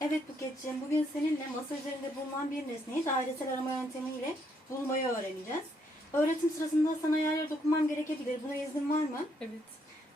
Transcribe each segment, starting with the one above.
Evet Buketciğim, bugün seninle masa üzerinde bulunan bir nesneyi dairesel arama yöntemiyle bulmayı öğreneceğiz. Öğretim sırasında sana yer yer dokunmam gerekebilir. Buna izin var mı? Evet.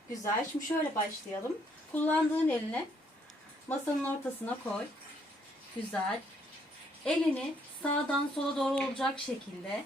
Güzel. Şimdi şöyle başlayalım. Kullandığın elini masanın ortasına koy. Güzel. Elini sağdan sola doğru olacak şekilde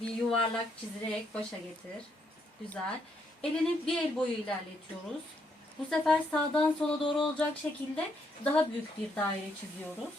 bir yuvarlak çizerek başa getir. Güzel. Elini bir el boyu ilerletiyoruz. Bu sefer sağdan sola doğru olacak şekilde daha büyük bir daire çiziyoruz.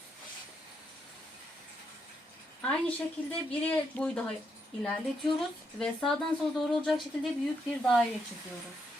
Aynı şekilde bir el boyu daha ilerletiyoruz ve sağdan sola doğru olacak şekilde büyük bir daire çiziyoruz.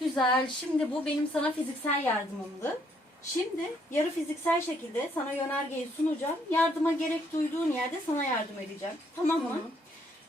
Güzel. Şimdi bu benim sana fiziksel yardımımdı. Şimdi yarı fiziksel şekilde sana yönergeyi sunacağım. Yardıma gerek duyduğun yerde sana yardım edeceğim. Tamam mı? Tamam.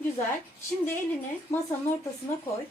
Güzel. Şimdi elini masanın ortasına koy.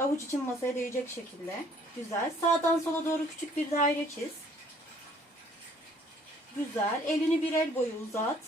Avuç için masaya değecek şekilde. Güzel. Sağdan sola doğru küçük bir daire çiz. Güzel. Elini bir el boyu uzat.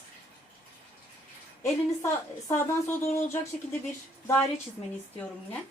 Elini sağ- sağdan sola doğru olacak şekilde bir daire çizmeni istiyorum yine.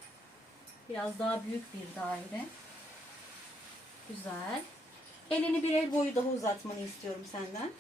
Biraz daha büyük bir daire. Güzel. Elini bir el boyu daha uzatmanı istiyorum senden.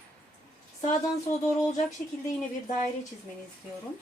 Sağdan sola doğru olacak şekilde yine bir daire çizmeni istiyorum.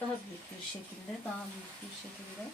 Daha büyük bir şekilde, daha büyük bir şekilde.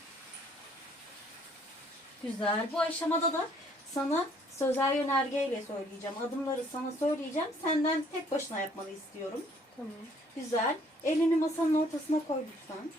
Güzel. Bu aşamada da sana sözel yönergeyle söyleyeceğim. Adımları sana söyleyeceğim. Senden tek başına yapmanı istiyorum. Tamam. Güzel. Elini masanın ortasına koy lütfen.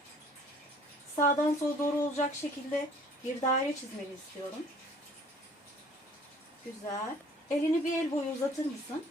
Sağdan sola doğru olacak şekilde bir daire çizmeni istiyorum. Güzel. Elini bir el boyu uzatır mısın?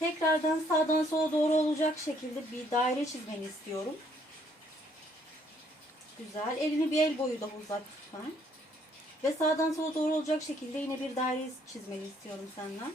Tekrardan sağdan sola doğru olacak şekilde bir daire çizmeni istiyorum. Güzel. Elini bir el boyu daha uzat lütfen. Ve sağdan sola doğru olacak şekilde yine bir daire çizmeni istiyorum senden.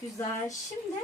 Güzel. Şimdi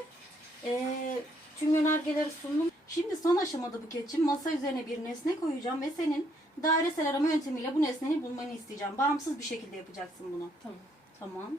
eee, tüm yönergeleri sundum. Şimdi son aşamada Buket'ciğim masa üzerine bir nesne koyacağım ve senin dairesel arama yöntemiyle bu nesneyi bulmanı isteyeceğim. Bağımsız bir şekilde yapacaksın bunu. Tamam. Tamam.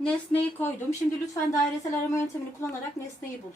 Nesneyi koydum. Şimdi lütfen dairesel arama yöntemini kullanarak nesneyi bul.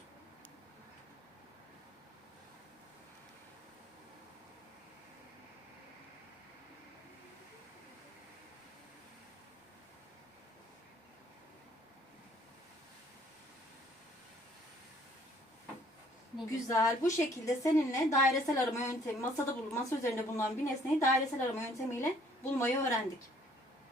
Güzel. Bu şekilde seninle dairesel arama yöntemi, masada bul, masa üzerinde bulunan bir nesneyi dairesel arama yöntemiyle bulmayı öğrendik.